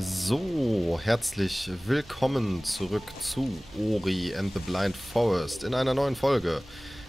So, herzlich willkommen zurück zu Ori and the Blind Forest in einer neuen Folge.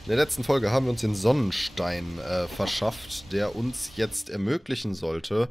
In der letzten Folge haben wir uns den Sonnenstein äh, verschafft, der uns jetzt ermöglichen sollte,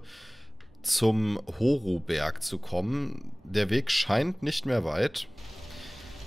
zum Horuberg zu kommen. Der Weg scheint nicht mehr weit.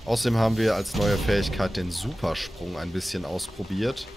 Außerdem haben wir als neue Fähigkeit den Supersprung ein bisschen ausprobiert,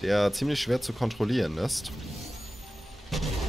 der ziemlich schwer zu kontrollieren ist.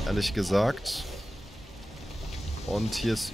Ehrlich gesagt, und hier ist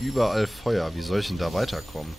überall Feuer. Wie soll ich denn da weiterkommen?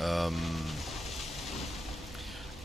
Ähm...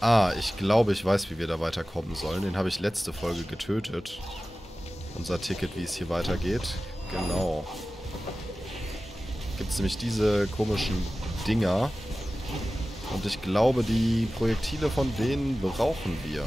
Ah, ich glaube, ich weiß, wie wir da weiterkommen sollen. Den habe ich letzte Folge getötet. Unser Ticket, wie es hier weitergeht. Genau. Gibt es nämlich diese komischen Dinger. Und ich glaube, die Projektile von denen brauchen wir.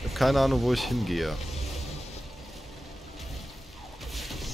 Ich habe keine Ahnung, wo ich hingehe.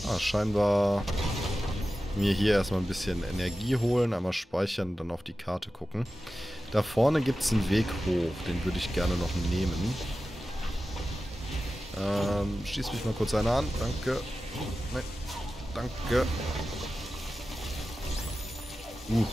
Ah, scheinbar mir hier erstmal ein bisschen Energie holen, einmal speichern, dann auf die Karte gucken. Da vorne gibt es einen Weg hoch, den würde ich gerne noch nehmen. Ähm, schieß mich mal kurz einer an. Danke. Nein. Danke. Uh.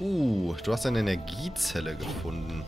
Uh, du hast eine Energiezelle gefunden.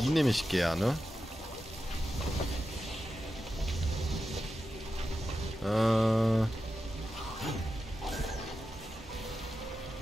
Die nehme ich gerne. Äh.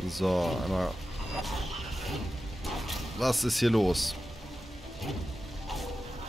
So, einmal. Was ist hier los?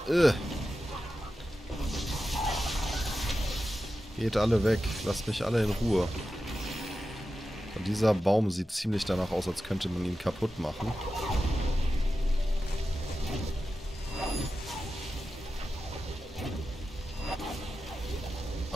Äh. Geht alle weg. Lasst mich alle in Ruhe. Und dieser Baum sieht ziemlich danach aus, als könnte man ihn kaputt machen.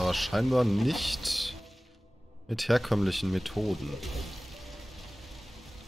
Aber scheinbar nicht mit herkömmlichen Methoden.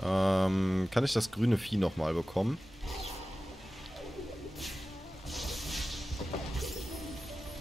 Ähm, kann ich das grüne Vieh nochmal bekommen?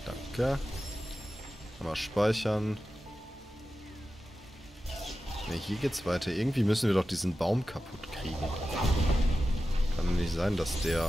Danke. Mal speichern. Ne, hier geht's weiter. Irgendwie müssen wir doch diesen Baum kaputt kriegen. Kann nicht sein, dass der...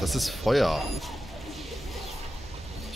Das ist Feuer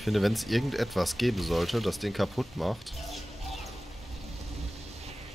finde, wenn es irgendetwas geben sollte, das den kaputt macht.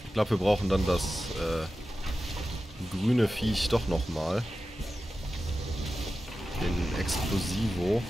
Ich glaube, wir brauchen dann das äh, grüne Viech doch nochmal. Den Explosivo.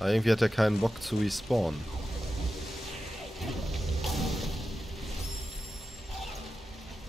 Aber irgendwie hat er keinen Bock zu respawnen.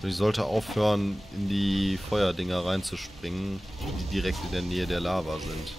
ich sollte aufhören, in die Feuerdinger reinzuspringen, die direkt in der Nähe der Lava sind.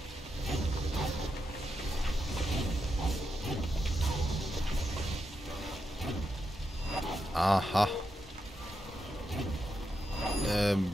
Aha. Ähm.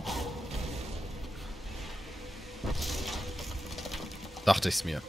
Dachte ich's mir.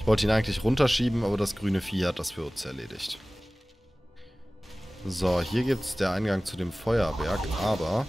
Ich wollte ihn eigentlich runterschieben, aber das grüne Vieh hat das für uns erledigt. So, hier gibt's der Eingang zu dem Feuerberg, aber...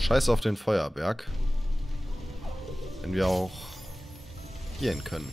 Scheiß auf den Feuerberg. Wenn wir auch gehen können.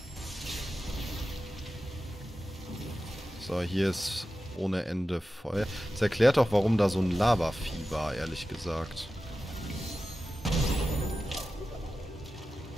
So, hier ist ohne Ende Feuer. Das erklärt auch, warum da so ein Lavavieh war, ehrlich gesagt.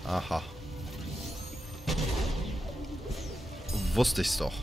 Aha. Wusste ich's doch.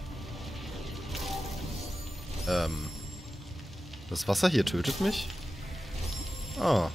Ähm. Das Wasser hier tötet mich? Ah.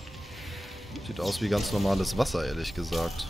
Sieht aus wie ganz normales Wasser, ehrlich gesagt.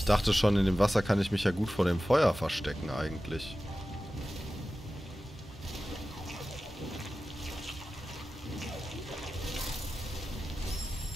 Ich dachte schon, in dem Wasser kann ich mich ja gut vor dem Feuer verstecken eigentlich.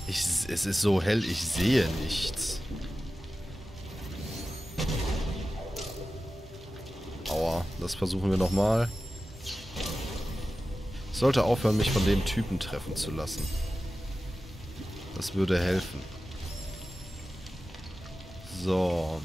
Ich, es ist so hell, ich sehe nichts. Aua, das versuchen wir nochmal. Ich sollte aufhören, mich von dem Typen treffen zu lassen. Das würde helfen. So.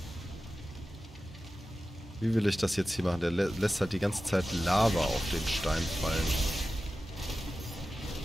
Wie will ich das jetzt hier machen? Der lä lässt halt die ganze Zeit Lava auf den Stein fallen.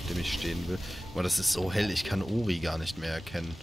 Auf dem ich stehen will. Aber das ist so hell, ich kann Ori gar nicht mehr erkennen.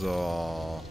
So.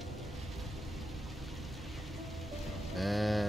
Äh.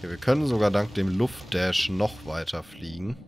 Okay, wir können sogar dank dem Luftdash noch weiter fliegen.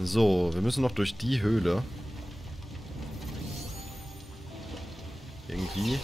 So, wir müssen noch durch die Höhle. Irgendwie.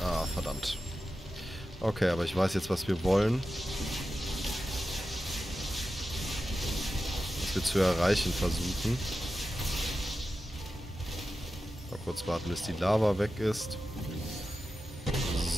Ah, verdammt. Okay, aber ich weiß jetzt, was wir wollen. Was wir zu erreichen versuchen. Mal kurz warten, bis die Lava weg ist.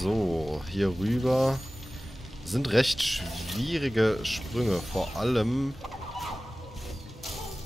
So, hier rüber sind recht schwierige Sprünge. Vor allem,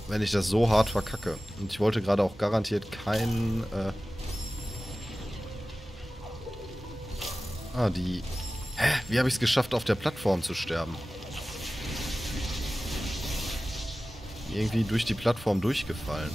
wenn ich das so hart verkacke. Und ich wollte gerade auch garantiert keinen... Äh ah, die... Hä? Wie habe ich es geschafft, auf der Plattform zu sterben? Irgendwie durch die Plattform durchgefallen.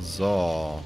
So.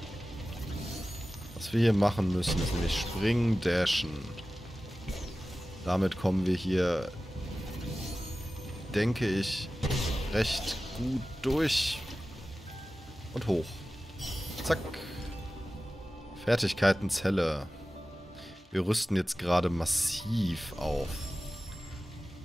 Wir hier machen müssen, ist nämlich springen, dashen. Damit kommen wir hier, denke ich, recht gut durch. Und hoch. Zack. Fertigkeitenzelle. Wir rüsten jetzt gerade massiv auf.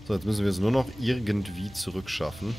So, jetzt müssen wir es nur noch irgendwie zurückschaffen.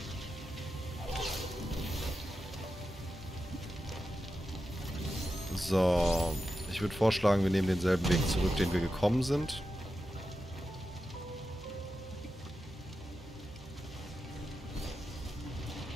So, ich würde vorschlagen, wir nehmen denselben Weg zurück, den wir gekommen sind.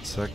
Zack.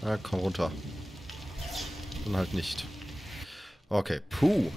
Na, komm runter. Und halt nicht. Okay, puh.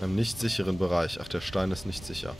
Im nicht sicheren Bereich. Ach, der Stein ist nicht sicher.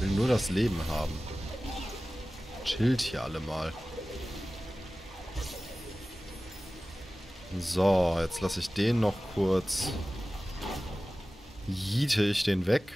will nur das Leben haben. Chillt hier alle mal. So, jetzt lasse ich den noch kurz jiete ich den weg.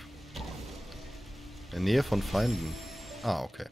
In der Nähe von Feinden. Ah, okay.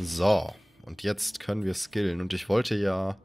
So, und jetzt können wir skillen. Und ich wollte ja...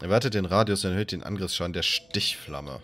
Erwartet den Radius und erhöht den Angriffsschaden der Stichflamme.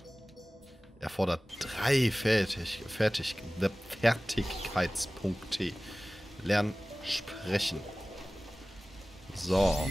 Erfordert drei Fertig, Fertig, Fertigkeitspunkte. Lernen sprechen. So.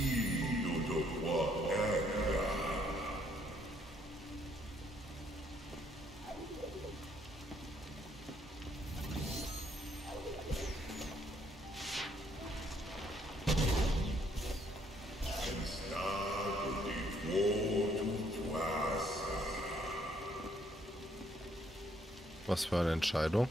Was für eine Entscheidung.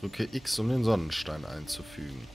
Drücke X, um den Sonnenstein einzufügen.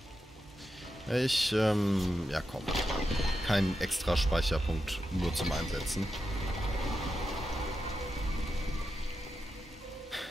Ich, ähm, ja komm. Kein extra Speicherpunkt nur zum Einsetzen.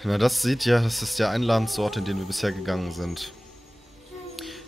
Na, das sieht ja, das ist der Einladensort, in den wir bisher gegangen sind.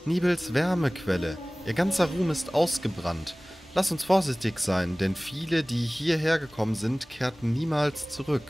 Nibels Wärmequelle. Ihr ganzer Ruhm ist ausgebrannt. Lass uns vorsichtig sein, denn viele, die hierher gekommen sind, kehrten niemals zurück.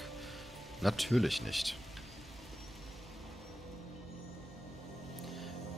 Natürlich nicht.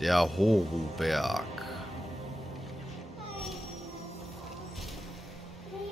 Der Horuberg.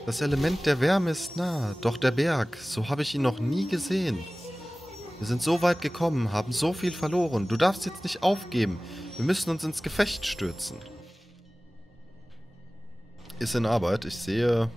Das Element der Wärme ist nah, doch der Berg, so habe ich ihn noch nie gesehen. Wir sind so weit gekommen, haben so viel verloren. Du darfst jetzt nicht aufgeben. Wir müssen uns ins Gefecht stürzen ist in Arbeit. Ich sehe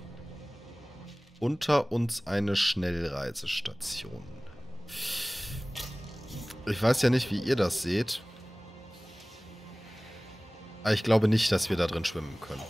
unter uns eine Schnellreisestation. Ich weiß ja nicht, wie ihr das seht. Aber ich glaube nicht, dass wir da drin schwimmen können.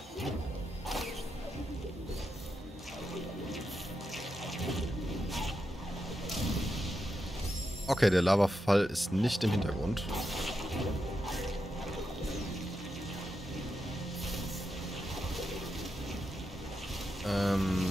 Okay, der Lavafall ist nicht im Hintergrund. Ähm.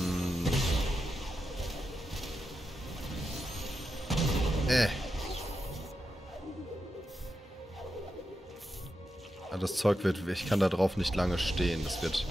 Zeug wird... Ich kann da drauf nicht lange stehen. Das wird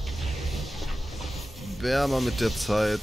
wärmer mit der Zeit.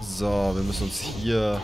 So, wir müssen uns hier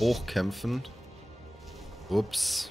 hochkämpfen. Ups.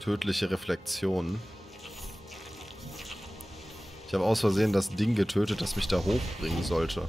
Tödliche Reflexionen. Ich habe aus Versehen das Ding getötet, das mich da hochbringen sollte.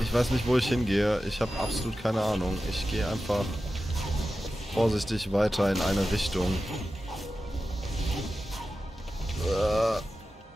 Ich weiß nicht, wo ich hingehe. Ich habe absolut keine Ahnung. Ich gehe einfach vorsichtig weiter in eine Richtung. Äh.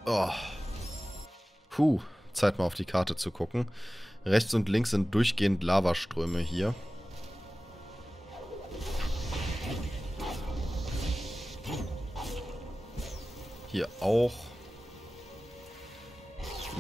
Oh. Puh. Zeit mal auf die Karte zu gucken. Rechts und links sind durchgehend Lavaströme hier. Hier auch.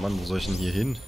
Mann, wo soll ich denn hier hin?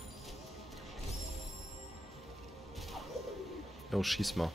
Oh, schieß mal.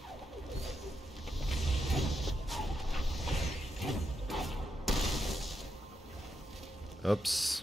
Ups.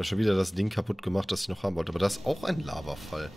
Ja, schon wieder das Ding kaputt gemacht, das ich noch haben wollte. Aber das ist auch ein Lavafall.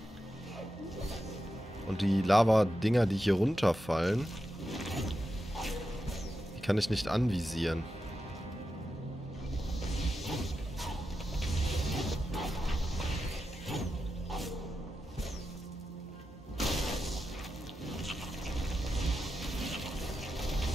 Und die Lava-Dinger, die hier runterfallen, die kann ich nicht anvisieren.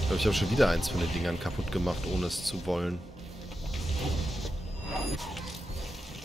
Ich glaube, ich habe schon wieder eins von den Dingern kaputt gemacht, ohne es zu wollen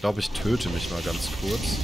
glaube, ich töte mich mal ganz kurz.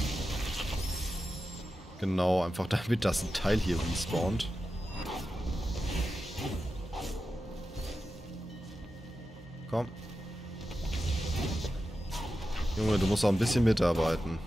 Genau, einfach damit das ein Teil hier respawnt. Komm. Junge, du musst auch ein bisschen mitarbeiten.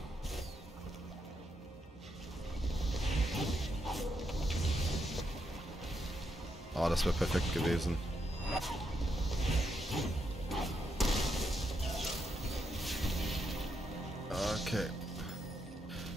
Ah, oh, das wäre perfekt gewesen.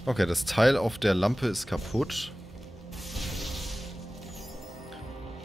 Okay, das Teil auf der Lampe ist kaputt.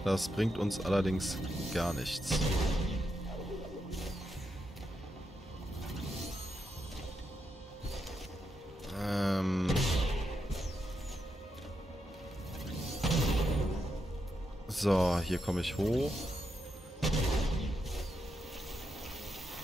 Das bringt uns allerdings gar nichts. Ähm... So, hier komme ich hoch.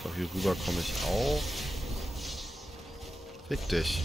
So, hier rüber komme ich auch. Fick dich.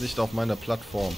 Nicht auf meine Plattform.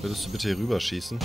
Würdest du bitte hier rüberschießen?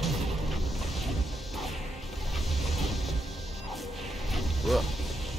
Uah.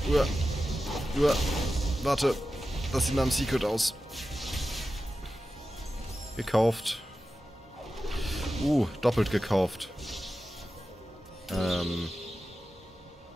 Uah. Uah. Warte. Das sieht nach einem Secret aus. Gekauft. Uh, doppelt gekauft. Ähm.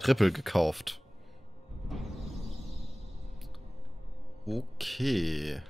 Triple gekauft. Okay.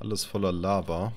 Alles voller Lava.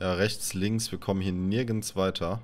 Ja, rechts, links. Wir kommen hier nirgends weiter.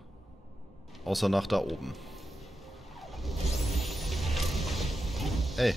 Außer nach da oben. Ey.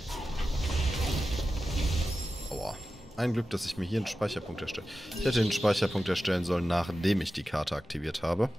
Ein Glück, dass ich mir hier einen Speicherpunkt erstelle. Ich hätte den Speicherpunkt erstellen sollen, nachdem ich die Karte aktiviert habe.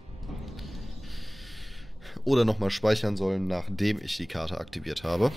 Oder nochmal speichern sollen, nachdem ich die Karte aktiviert habe.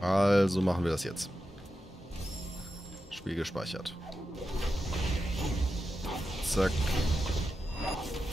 Also machen wir das jetzt. Spiel gespeichert. Zack.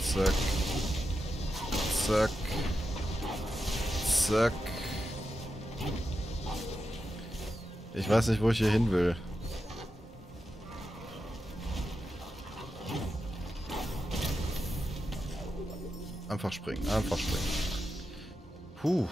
Zack. Zack. Zack. Ich weiß nicht, wo ich hier hin will. Einfach springen, einfach springen. Puh.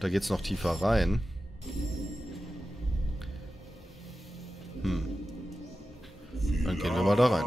Da geht's noch tiefer rein. Hm. Dann gehen wir mal da rein.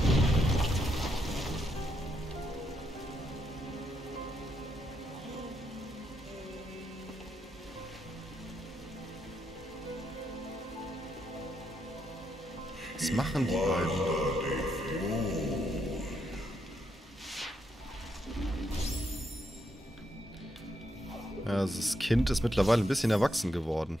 Kind ist mittlerweile ein bisschen erwachsen geworden.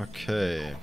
Okay.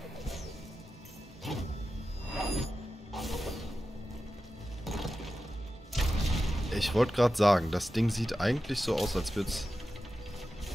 Ich wollte gerade sagen, das Ding sieht eigentlich so aus, als würde es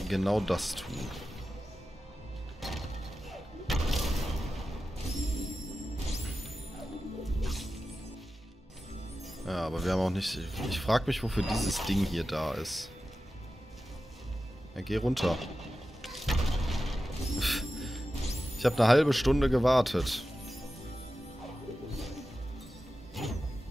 genau das tun. Ja, aber wir haben auch nicht... Ich frage mich, wofür dieses Ding hier da ist. Ja, geh runter. Ich habe eine halbe Stunde gewartet.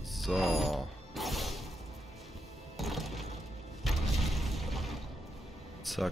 So. Zack.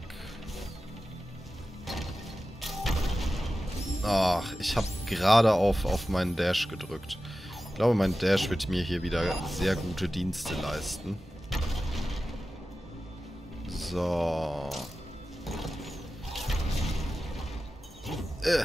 Ach, ich habe gerade auf, auf meinen Dash gedrückt. Ich glaube, mein Dash wird mir hier wieder sehr gute Dienste leisten. So. Äh.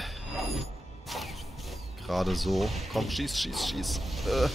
Gerade so. Komm, schieß, schieß, schieß. Äh.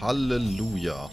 Halleluja.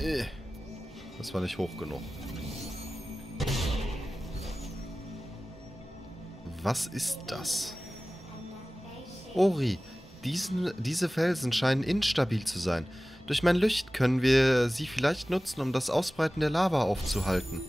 Äh. Das war nicht hoch genug. Was ist das? Ori, diesen, diese Felsen scheinen instabil zu sein. Durch mein Licht können wir sie vielleicht nutzen, um das Ausbreiten der Lava aufzuhalten.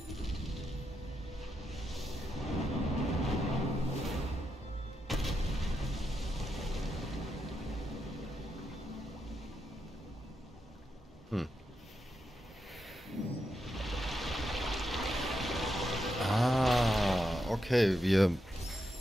Hm. Ah, okay, wir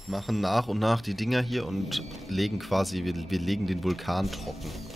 machen nach und nach die Dinger hier und legen quasi, wir, wir legen den Vulkan trocken.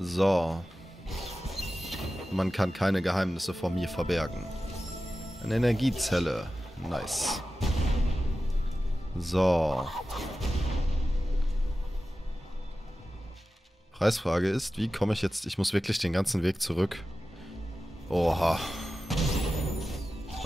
So. Man kann keine Geheimnisse vor mir verbergen. Eine Energiezelle. Nice. So. Preisfrage ist, wie komme ich jetzt... Ich muss wirklich den ganzen Weg zurück. Oha.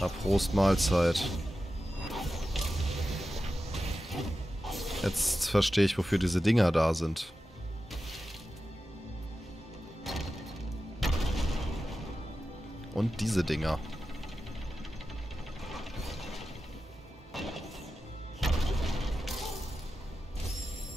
Na, Prost Mahlzeit. Jetzt verstehe ich, wofür diese Dinger da sind. Und diese Dinger.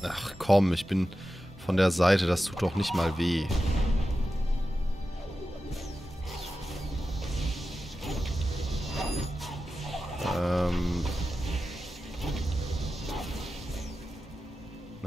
Ach komm, ich bin von der Seite, das tut doch nicht mal weh.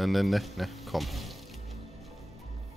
Ne, ne, ne, ne, komm.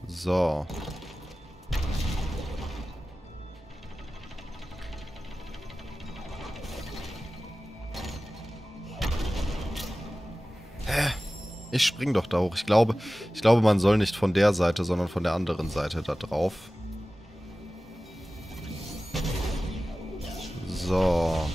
So. Ich spring doch da hoch. Ich glaube, ich glaube, man soll nicht von der Seite, sondern von der anderen Seite da drauf. So.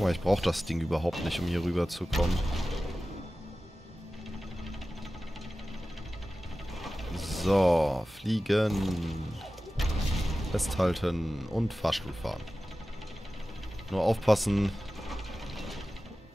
Oh, ich brauche das Ding überhaupt nicht, um hier rüber zu kommen. So, fliegen. Festhalten und Fahrstuhl fahren. Nur aufpassen.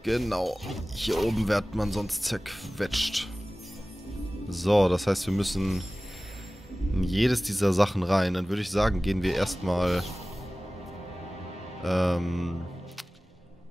Genau. Hier oben wird man sonst zerquetscht. So, das heißt, wir müssen in jedes dieser Sachen rein. Dann würde ich sagen, gehen wir erstmal ähm,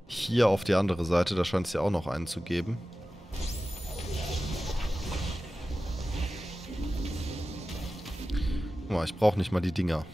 hier auf die andere Seite. Da scheint es ja auch noch einen zu geben. Guck mal, ich brauche nicht mal die Dinger.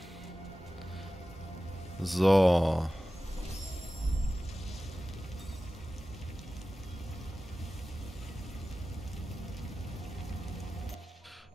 So.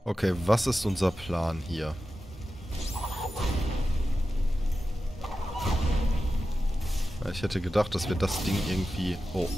Okay, was ist unser Plan hier? Ich hätte gedacht, dass wir das Ding irgendwie... Oh,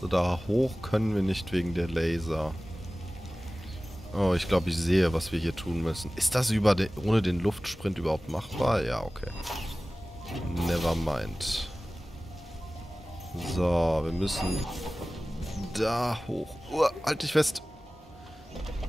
So, da hoch können wir nicht wegen der Laser. Oh, ich glaube, ich sehe, was wir hier tun müssen. Ist das über den, ohne den Luftsprint überhaupt machbar? Ja, okay. Never mind. So, wir müssen da hoch. Uh, halt dich fest.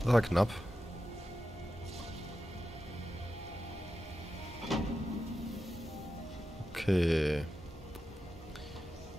Das war knapp. Okay.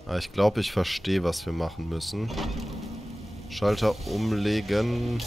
Ah, ich glaube, ich verstehe, was wir machen müssen. Schalter umlegen.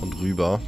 Und rüber.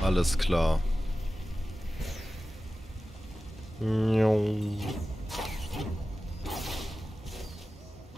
Alles klar.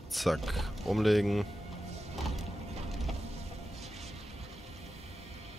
Zack. Umlegen.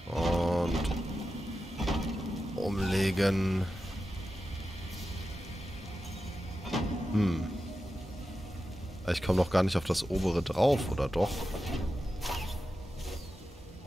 Und umlegen. Hm. Ich komme noch gar nicht auf das obere drauf, oder doch?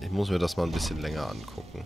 Ich muss mir das mal ein bisschen länger angucken.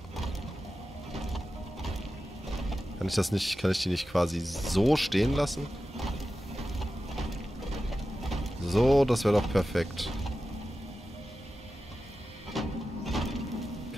Kann ich das nicht, kann ich die nicht quasi so stehen lassen? So, das wäre doch perfekt.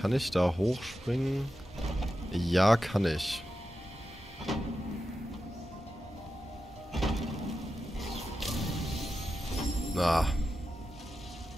Kann ich da hochspringen? Ja, kann ich. Na.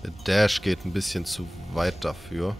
Der Dash geht ein bisschen zu weit dafür.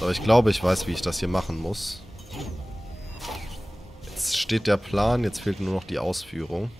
Aber ich glaube, ich weiß, wie ich das hier machen muss. Jetzt steht der Plan, jetzt fehlt nur noch die Ausführung.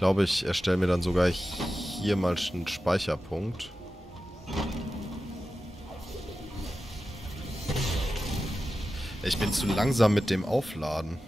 Glaube, ich erstelle mir dann sogar hier mal einen Speicherpunkt. Ich bin zu langsam mit dem Aufladen.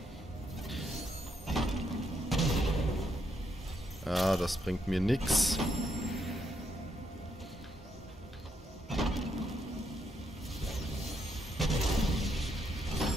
Ja, das bringt mir nichts.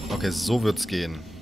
Okay, so wird's gehen.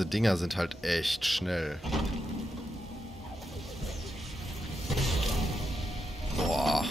Diese Dinger sind halt echt schnell. Boah.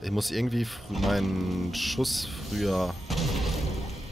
Ich muss irgendwie meinen Schuss früher...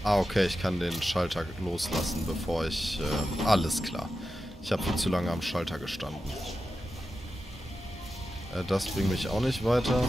Ah, okay, ich kann den Schalter loslassen, bevor ich... Äh, alles klar. Ich habe viel zu lange am Schalter gestanden. Äh, das bringt mich auch nicht weiter.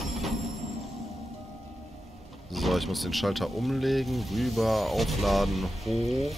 So, ich muss den Schalter umlegen, rüber, aufladen, hoch.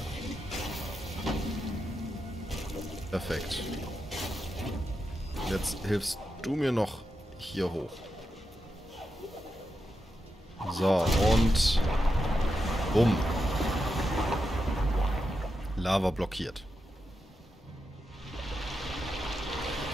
Perfekt. Jetzt hilfst du mir noch hier hoch. So, und... Bumm. Lava blockiert.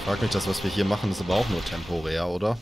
Frag mich, das, was wir hier machen, ist aber auch nur temporär, oder?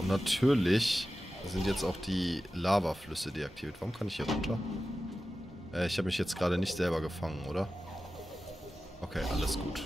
Und natürlich sind jetzt auch die Lavaflüsse deaktiviert. Warum kann ich hier runter? Äh, ich habe mich jetzt gerade nicht selber gefangen, oder? Okay, alles gut.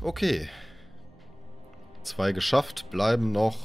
Okay. Zwei geschafft. Bleiben noch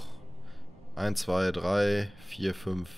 1, 2, 3, 4, 5,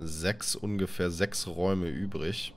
sechs, ungefähr sechs Räume übrig.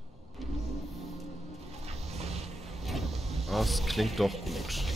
Das klingt doch gut.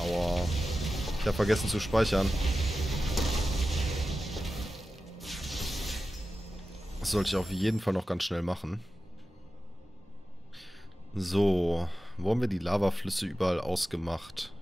Aua. Ich habe vergessen zu speichern. Das sollte ich auf jeden Fall noch ganz schnell machen. So, wo haben wir die Lavaflüsse überall ausgemacht?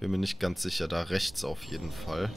Bin mir nicht ganz sicher, da rechts auf jeden Fall.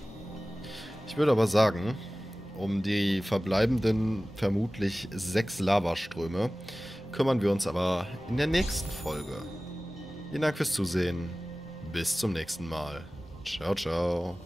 Ich würde aber sagen, um die verbleibenden vermutlich sechs Lavaströme kümmern wir uns aber in der nächsten Folge. Vielen Dank fürs Zusehen. Bis zum nächsten Mal. Ciao, ciao.